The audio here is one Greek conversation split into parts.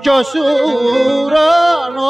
κι ως ουρανός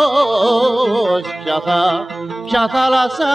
πια θα, πια θάλασσα,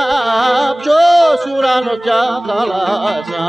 ποιος ουρανός πια θάλασσα.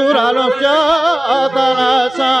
Ποιος ουρανός ποια θάλασσα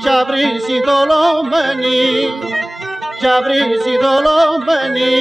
ποια βρύση δολωμένη ποια βρύση δολωμένη.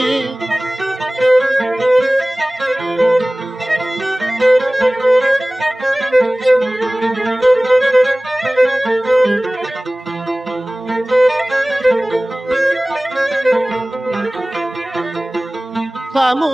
Θα μου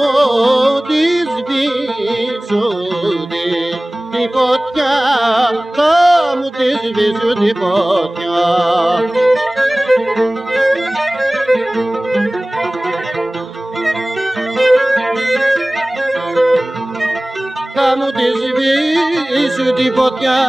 τη σβήσουνε τη φωτιά, θα μου τη σβήσουν τη φωτιά. Θα μου τη σβήσουν τη φωτιά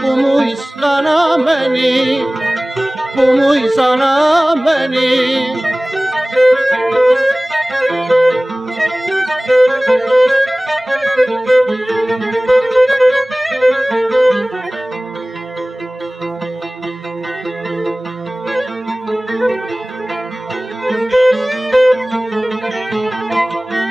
που μου εισαναμένη, που μου εισαναμένη.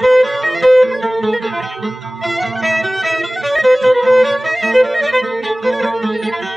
Thank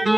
you.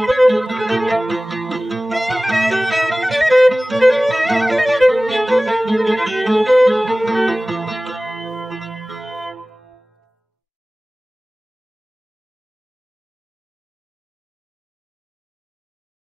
Thank you.